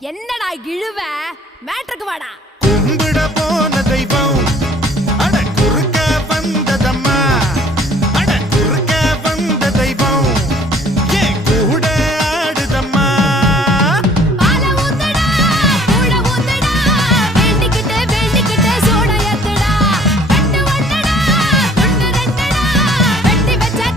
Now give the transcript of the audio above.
என்னடா இழுவ? மேட்ருக்கு வாடா.